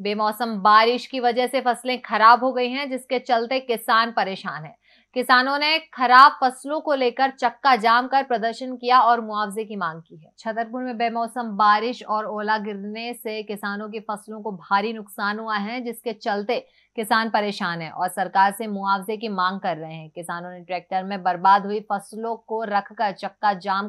बेमौसम बारिश की वजह से फ़सलें खराब हो गई हैं, जिसके चलते किसान परेशान हैं। किसानों ने खराब फ़सलों को लेकर चक्का जाम कर प्रदर्शन किया और मुआवजे की मांग की है। छतरपुर में बेमौसम बारिश और ओला गिरने से किसानों की फ़सलों को भारी नुकसान हुआ है, जिसके चलते किसान परेशान है और सरकार से मुआवजे की मांग कर रहे हैं। किसानों ने ट्रैक्टर में बर्बाद हुई फ़सलों को रखकर चक्का जाम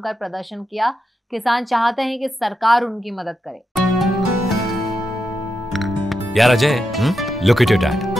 कर प्रदर्शन किया। किसान चाहते हैं कि सरकार उनकी मदद करे। यार Ajay look at your dad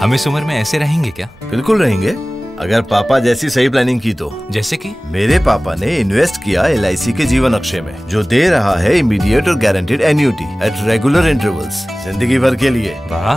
हम इस उम्र में ऐसे रहेंगे क्या? बिल्कुल रहेंगे। अगर पापा जैसी सही प्लानिंग की तो। जैसे कि? मेरे पापा ने इन्वेस्ट किया एलआईसी के जीवन अक्षय में जो दे रहा है इमीडिएट और guaranteed annuity at regular intervals ज़िंदगी भर के लिए। वाह।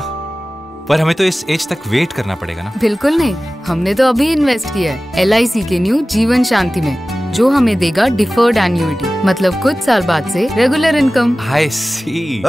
पर हमें तो इस एज तक वेट करना पड़ेगा ना? बिल्कुल नहीं। हमने तो अभी इन्वेस्ट किया है LIC के न्यू जीवन शांति में जो हमें देगा डिफर्ड एन्यूटी मतलब कुछ साल बाद से regular income I C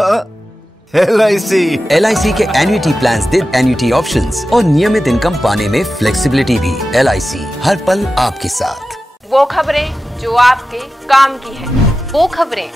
L I C L के एन्युटी प्लान दे एन्युटी ऑप्शन और नियमित इनकम पाने में फ्लेक्सीबिलिटी भी। LIC हर पल आपके साथ। वो खबरें जो आपके काम की है। वो खबरें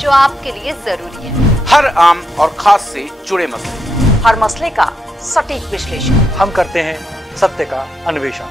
जो आपके लिए ज़रूरी है। हर आम और खास से जुड़े मसले। हर मसले का सटीक विश्लेषण। हम करते हैं सत्य का अन्वेषण।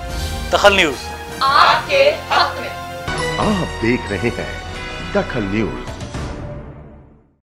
दखल न्यूज़। आपके हक में। आप देख रहे हैं दखल न्यूज़।